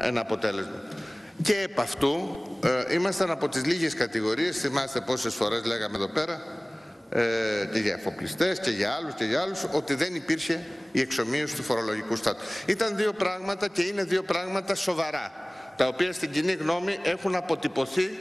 ένα αποτέλεσμα. Και επ' αυτού ε, ήμασταν από τις λίγες κατηγορίες, θυμάστε πόσες φορές λέγαμε εδώ πέρα, ε, και για εφοπλιστές και για άλλους και για άλλους, ότι δεν υπήρχε η εξομοίωση του φορολογικού στάτου. Ήταν δύο πράγματα και είναι δύο πράγματα σοβαρά, τα οποία στην κοινή γνώμη έχουν αποτυπωθεί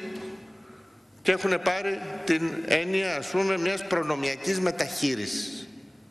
και έχουν πάρει την έννοια, ας πούμε, μιας προνομιακής μεταχείρισης.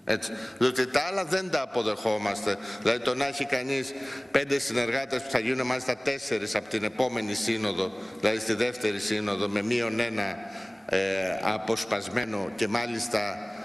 Έτσι. Διότι τα άλλα δεν τα αποδεχόμαστε. Δηλαδή το να έχει κανείς πέντε συνεργάτες που θα γίνουν μάλιστα τέσσερις από την επόμενη σύνοδο, δηλαδή στη δεύτερη σύνοδο με μείον ένα ε, αποσπασμένο και μάλιστα ε,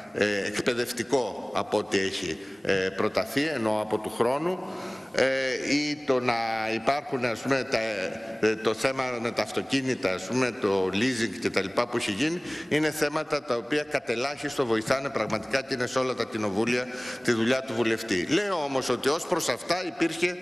εκπαιδευτικό από ό,τι έχει ε, προταθεί, ενώ από του χρόνου, ε, ή το να υπάρχουν ας πούμε, τα, ε, το θέμα με τα αυτοκίνητα, ας πούμε, το leasing και τα λοιπά που έχει γίνει, είναι θέματα τα οποία κατελάχιστο βοηθάνε πραγματικά και είναι σε όλα τα κοινοβούλια τη δουλειά του βουλευτή. Λέω όμως ότι ως προς αυτά υπήρχε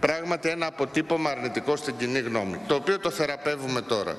πράγματι ένα αποτύπωμα αρνητικό στην κοινή γνώμη, το οποίο το θεραπεύουμε τώρα.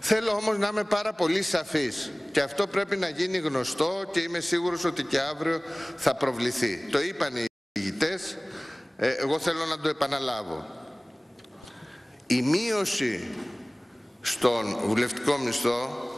Θέλω όμως να είμαι πάρα πολύ σαφής και αυτό πρέπει να γίνει γνωστό και είμαι σίγουρος ότι και αύριο θα προβληθεί. Το είπαν οι ηγητές, ε, εγώ θέλω να το επαναλάβω. Η μείωση στον βουλευτικό μισθό,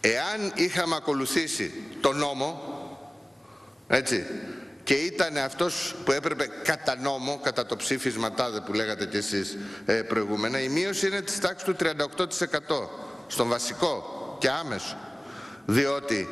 εάν είχαμε ακολουθήσει το νόμο, έτσι, και ήταν αυτός που έπρεπε κατά νόμο, κατά το ψήφισμα τάδε που λέγατε κι εσείς ε, προηγούμενα, η μείωση είναι της τάξης του 38% στον βασικό και άμεσο. Διότι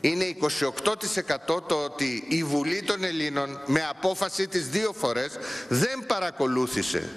είναι 28% το ότι η Βουλή των Ελλήνων με απόφαση της δύο φορές δεν παρακολούθησε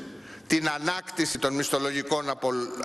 την ανάκτηση των μισθολογικών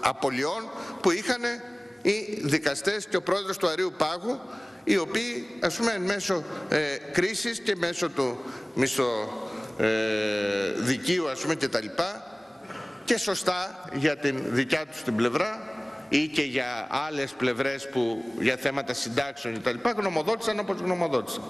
απολειών που είχαν οι δικαστές και ο πρόεδρος του Αρίου Πάγου οι οποίοι ας πούμε μέσω ε, κρίσης και μέσω του μισθοδικίου ε, ας πούμε και τα λοιπά και σωστά για την δικιά τους την πλευρά ή και για άλλες πλευρές που για θέματα συντάξεων και τα λοιπά γνωμοδότησαν όπως γνωμοδότησαν.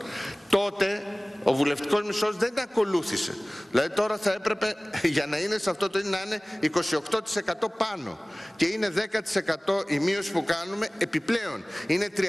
Τότε ο βουλευτικός μισθός δεν ακολούθησε. Δηλαδή τώρα θα έπρεπε για να είναι σε αυτό το να είναι 28% πάνω και είναι 10% η μείωση που κάνουμε επιπλέον. Είναι 38%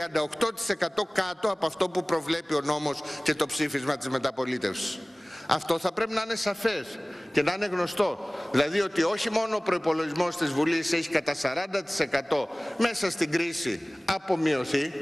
κάτω από αυτό που προβλέπει ο νόμος και το ψήφισμα της μεταπολίτευσης. Αυτό θα πρέπει να είναι σαφές και να είναι γνωστό. Δηλαδή ότι όχι μόνο ο προϋπολογισμός της Βουλής έχει κατά 40% μέσα στην κρίση απομειωθεί,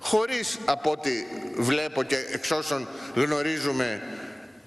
χωρίς από ό,τι βλέπω και εξ όσων γνωρίζουμε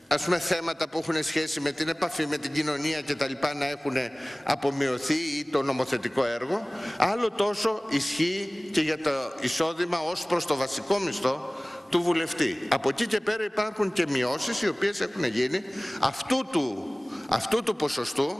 ας πούμε θέματα που έχουν σχέση με την επαφή με την κοινωνία και τα λοιπά να έχουν απομειωθεί ή το νομοθετικό έργο άλλο τόσο ισχύει και για το εισόδημα ως προς το βασικό μισθό του βουλευτή. Από εκεί και πέρα υπάρχουν και μειώσεις οι οποίες έχουν γίνει αυτού του, αυτού του ποσοστού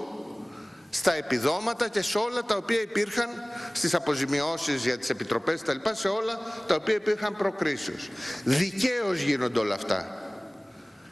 στα επιδόματα και σε όλα τα οποία υπήρχαν στις αποζημιώσεις για τις επιτροπές τα λοιπά, σε όλα τα οποία υπήρχαν προκρίσεως. Δικαίως γίνονται όλα αυτά.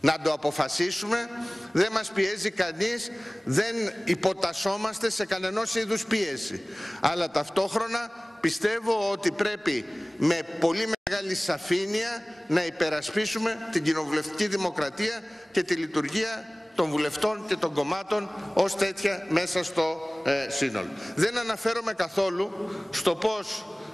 Να το αποφασίσουμε, δεν μας πιέζει κανείς, δεν υποτασσόμαστε σε κανενός είδους πίεση. Αλλά ταυτόχρονα πιστεύω ότι πρέπει με πολύ μεγάλη σαφήνεια να υπερασπίσουμε την κοινοβουλευτική δημοκρατία και τη λειτουργία των βουλευτών και των κομμάτων ως τέτοια μέσα στο ε, σύνολο. Δεν αναφέρομαι καθόλου στο πώς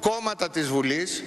κόμματα της Βουλής,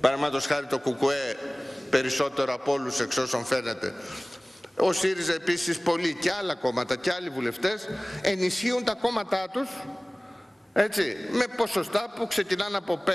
παραδείγματος χάρη το ΚΚΕ περισσότερο από όλους εξ όσων φαίνεται, ο ΣΥΡΙΖΑ επίσης πολλοί και άλλα κόμματα και άλλοι βουλευτές ενισχύουν τα κόμματά τους έτσι, με ποσοστά που ξεκινάνε από 5-10%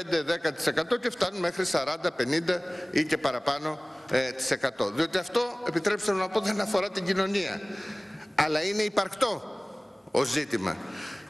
και φτάνουν μέχρι 40, 50 ή και παραπάνω ε, της Διότι αυτό, επιτρέψτε μου να πω, δεν αφορά την κοινωνία. Αλλά είναι υπαρκτό ο ζήτημα.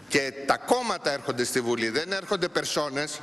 Και τα κόμματα έρχονται στη Βουλή, δεν έρχονται περσόνες,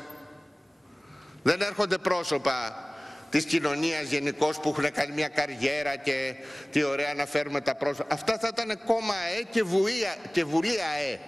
δεν έρχονται πρόσωπα της κοινωνίας γενικώς που έχουν κάνει μια καριέρα και τι ωραία να φέρουμε τα πρόσωπα. Αυτά θα ήταν κόμμα ΑΕ και, βουλία, και Βουλή ΑΕ.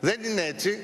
Δεν είναι έτσι.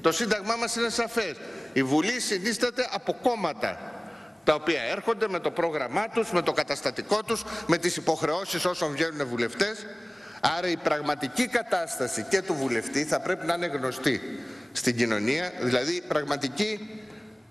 Το Σύνταγμά μας είναι σαφές. Η Βουλή συνίσταται από κόμματα τα οποία έρχονται με το πρόγραμμά τους, με το καταστατικό τους, με τις υποχρεώσεις όσων βγαίνουν βουλευτές. Άρα η πραγματική κατάσταση και του βουλευτή θα πρέπει να είναι γνωστή στην κοινωνία, δηλαδή πραγματική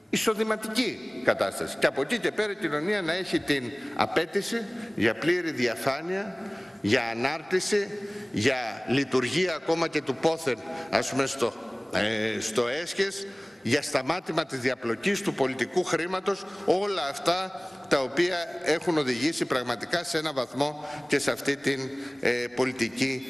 εισοδηματική κατάσταση. Και από εκεί και πέρα η κοινωνία να έχει την απέτηση για πλήρη διαφάνεια για ανάρτηση, για λειτουργία ακόμα και του πόθεν, ας πούμε στο, ε, στο έσχες, για σταμάτημα της διαπλοκής του πολιτικού χρήματος, όλα αυτά τα οποία έχουν οδηγήσει πραγματικά σε ένα βαθμό και σε αυτή την ε, πολιτική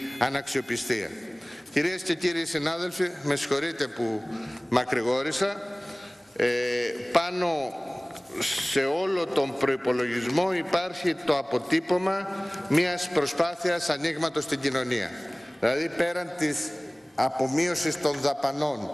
αναξιοπιστία. Κυρίες και κύριοι συνάδελφοι, με συγχωρείτε που μακρηγόρησα, ε, πάνω σε όλο τον προϋπολογισμό υπάρχει το αποτύπωμα μιας προσπάθειας ανοίγματος στην κοινωνία. Δηλαδή πέραν της απομείωσης των δαπανών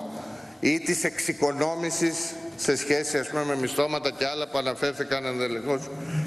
ή της εξοικονόμησης σε σχέση ας πούμε, με μισθώματα και άλλα που αναφέρθηκαν ενδελεχώς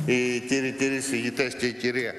οι κύριοι κύριοι συγητές και η κυρία,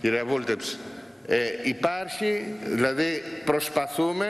κυρία Βούλτεψη. Ε, υπάρχει, δηλαδή προσπαθούμε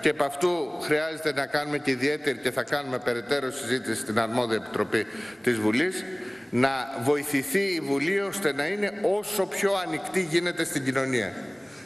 και από αυτού χρειάζεται να κάνουμε και ιδιαίτερη και θα κάνουμε περαιτέρω συζήτηση στην αρμόδια επιτροπή της Βουλής να βοηθηθεί η Βουλή ώστε να είναι όσο πιο ανοιχτή γίνεται στην κοινωνία.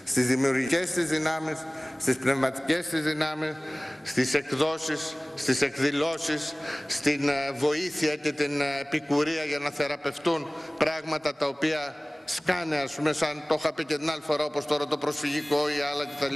Στις δημιουργικές της δυνάμεις, στις πνευματικές της δυνάμεις, στις εκδόσεις, στις εκδηλώσεις, στην ε, βοήθεια και την ε, επικουρία για να θεραπευτούν πράγματα τα οποία σκάνε ας πούμε σαν το είχα πει και την άλλη φορά όπως τώρα το προσφυγικό ή άλλα κτλ.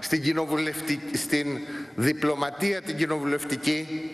Στην, στην διπλωματία την κοινοβουλευτική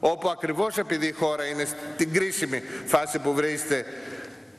όπου ακριβώς επειδή η χώρα είναι στην κρίσιμη φάση που βρίσκεται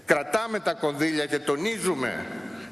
κρατάμε τα κονδύλια και τονίζουμε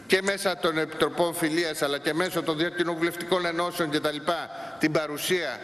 και μέσα των Επιτροπών Φιλίας αλλά και μέσω των διακοινοβουλευτικών ενώσεων και τα λοιπά την παρουσία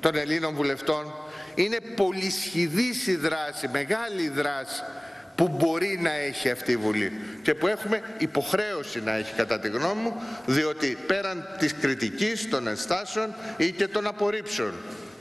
των Ελλήνων βουλευτών είναι πολυσχηδής η δράση, μεγάλη η δράση που μπορεί να έχει αυτή η Βουλή και που έχουμε υποχρέωση να έχει κατά τη γνώμη μου διότι πέραν της κριτικής των ενστάσεων ή και των απορρίψεων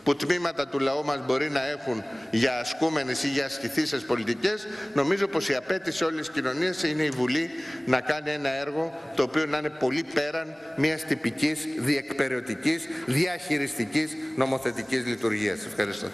που τμήματα του λαού μας μπορεί να έχουν για ασκούμενες ή για ασκηθήσεις πολιτικές, νομίζω πως η απέτηση όλης της κοινωνίας είναι η Βουλή να κάνει ένα έργο το οποίο να είναι πολύ πέραν μιας τυπικής, διεκπαιρεωτικής, διαχειριστικής νομοθετικής λειτουργίας. Ευχαριστώ.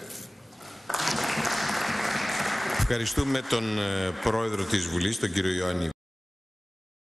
Ευχαριστούμε τον ε, πρόεδρο της Βουλής, τον κύριο Ιωάννη